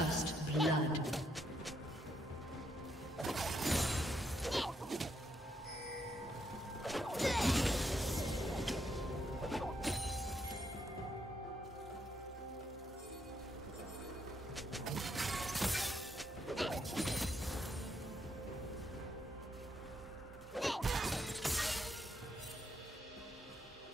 First blood.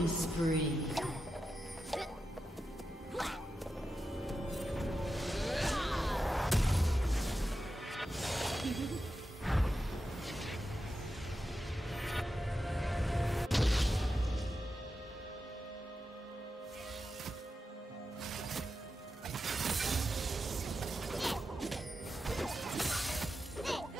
Killing spree.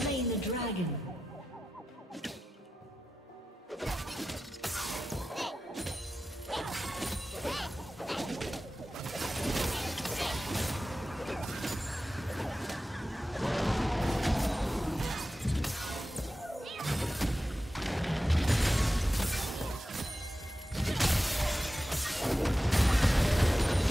Slain the dragon.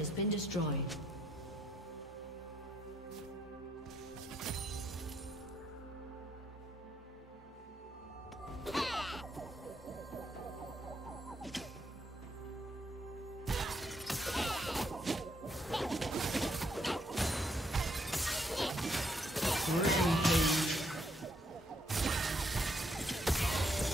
has been destroyed.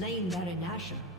Slain Baron Nashor.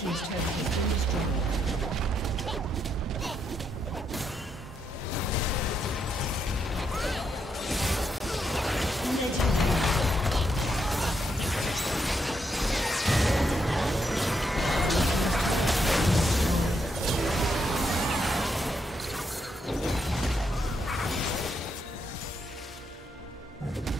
Team's turret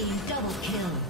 Team double kill.